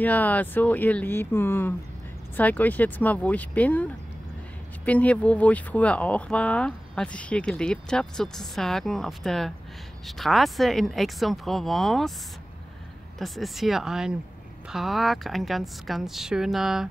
Ja, so ihr Lieben, ich zeige euch jetzt mal, wo ich bin. Ich bin hier wo, wo ich früher auch war, als ich hier gelebt habe, sozusagen auf der Straße in Aix-en-Provence. Das ist hier ein Park, ein ganz, ganz schöner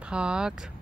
Park.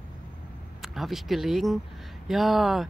Habe ich gelegen. Ja,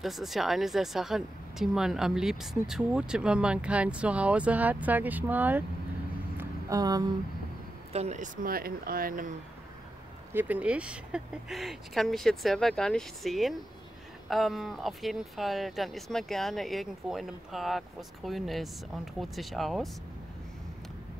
das ist ja eine der Sachen, die man am liebsten tut, wenn man kein Zuhause hat, sage ich mal. Ähm, dann ist man in einem, hier bin ich, ich kann mich jetzt selber gar nicht sehen. Ähm, auf jeden Fall, dann ist man gerne irgendwo in einem Park, wo es grün ist und ruht sich aus.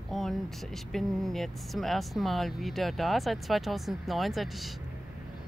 Und ich bin jetzt zum ersten Mal wieder da, seit 2009, seit ich,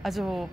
also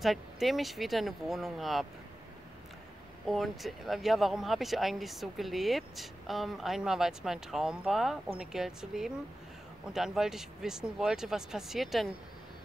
seitdem ich wieder eine Wohnung habe. Und ja, warum habe ich eigentlich so gelebt? Ähm, einmal, weil es mein Traum war, ohne Geld zu leben. Und dann, weil ich wissen wollte, was passiert denn,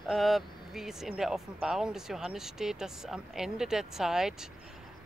äh, wie es in der Offenbarung des Johannes steht, dass am Ende der Zeit,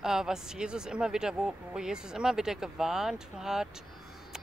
äh, was Jesus immer wieder, wo, wo, Jesus immer wieder gewarnt hat,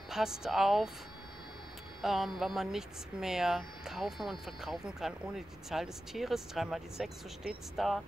passt auf, ähm, weil man nichts mehr kaufen und verkaufen kann ohne die Zahl des Tieres, dreimal die sechs, so steht es da,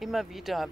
immer wieder.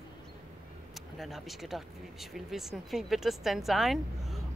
Und dann habe ich gedacht, ich will wissen, wie wird es denn sein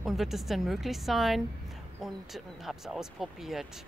und wird es denn möglich sein? Und, und habe es ausprobiert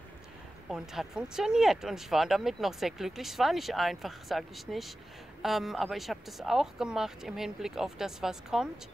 und hat funktioniert. Und ich war damit noch sehr glücklich. Es war nicht einfach, sage ich nicht. Ähm, aber ich habe das auch gemacht im Hinblick auf das, was kommt,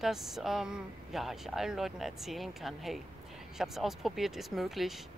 dass ähm, ja, ich allen Leuten erzählen kann, hey, ich habe es ausprobiert, ist möglich.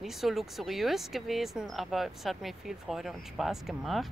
Nicht so luxuriös gewesen, aber es hat mir viel Freude und Spaß gemacht.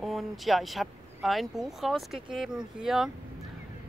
Und ja, ich habe ein Buch rausgegeben hier.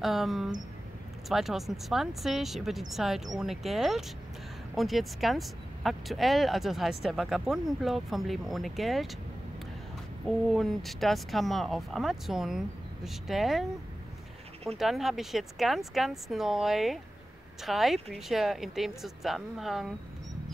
Ähm, 2020 über die Zeit ohne Geld. Und jetzt ganz aktuell, also das heißt der Vagabundenblog vom Leben ohne Geld. Und das kann man auf Amazon bestellen. Und dann habe ich jetzt ganz, ganz neu drei Bücher in dem Zusammenhang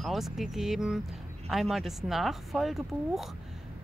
rausgegeben. Einmal das Nachfolgebuch,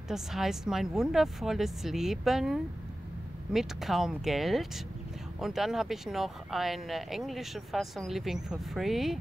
das heißt Mein wundervolles Leben mit kaum Geld. Und dann habe ich noch eine englische Fassung Living for Free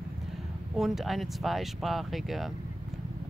und eine zweisprachige.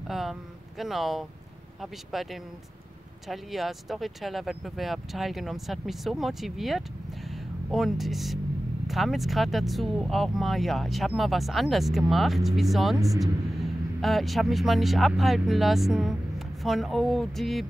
Ähm, genau, habe ich bei dem Thalia Storyteller Wettbewerb teilgenommen. Es hat mich so motiviert und ich kam jetzt gerade dazu auch mal, ja, ich habe mal was anders gemacht wie sonst. Äh, ich habe mich mal nicht abhalten lassen von, oh, die,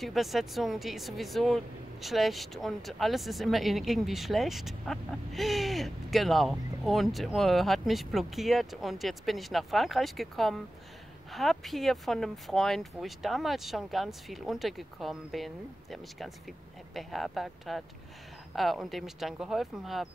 die Übersetzung, die ist sowieso schlecht und alles ist immer irgendwie schlecht. genau. Und äh, hat mich blockiert und jetzt bin ich nach Frankreich gekommen. Habe hier von einem Freund, wo ich damals schon ganz viel untergekommen bin, der mich ganz viel beherbergt hat äh, und dem ich dann geholfen habe,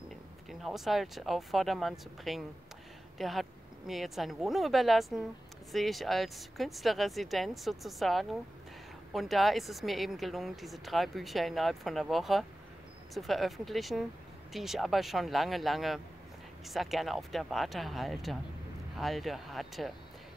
den Haushalt auf Vordermann zu bringen. Der hat mir jetzt seine Wohnung überlassen, sehe ich als Künstlerresidenz sozusagen und da ist es mir eben gelungen, diese drei Bücher innerhalb von einer Woche zu veröffentlichen, die ich aber schon lange, lange, ich sage gerne auf der Wartehalte Halde hatte.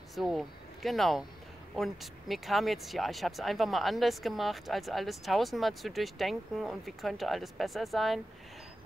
So, genau. Und mir kam jetzt, ja, ich habe es einfach mal anders gemacht, als alles tausendmal zu durchdenken und wie könnte alles besser sein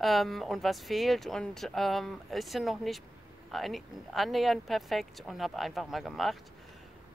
ähm, und was fehlt und ähm, ist ja noch nicht annähernd perfekt und habe einfach mal gemacht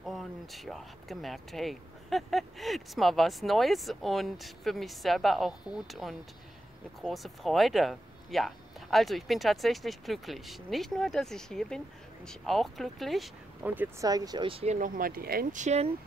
und ja, habe gemerkt, hey, das ist mal was Neues und für mich selber auch gut und eine große Freude. Ja, also ich bin tatsächlich glücklich. Nicht nur, dass ich hier bin, bin ich auch glücklich. Und jetzt zeige ich euch hier nochmal die Entchen.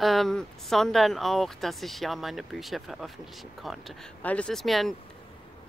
Ähm, sondern auch, dass ich ja meine Bücher veröffentlichen konnte. Weil es ist mir ein,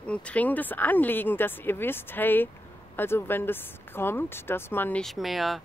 ein dringendes Anliegen, dass ihr wisst, hey, also wenn das kommt, dass man nicht mehr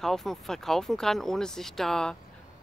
kaufen, verkaufen kann, ohne sich da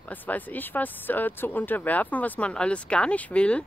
was weiß ich was äh, zu unterwerfen, was man alles gar nicht will,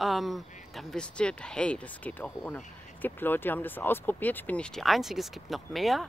ähm, dann wisst ihr, hey, das geht auch ohne. Es gibt Leute, die haben das ausprobiert. Ich bin nicht die Einzige, es gibt noch mehr.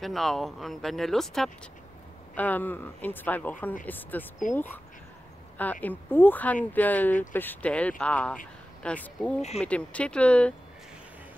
Genau, und wenn ihr Lust habt, ähm, in zwei Wochen ist das Buch äh, im Buchhandel bestellbar. Das Buch mit dem Titel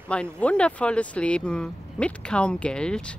Mein wundervolles Leben mit kaum Geld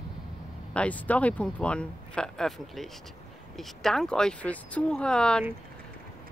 bei Story.one veröffentlicht. Ich danke euch fürs Zuhören.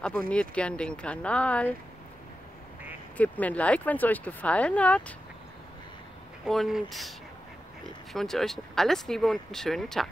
Abonniert gern den Kanal. Gebt mir ein Like, wenn es euch gefallen hat. Und Ich wünsche euch alles Liebe und einen schönen Tag.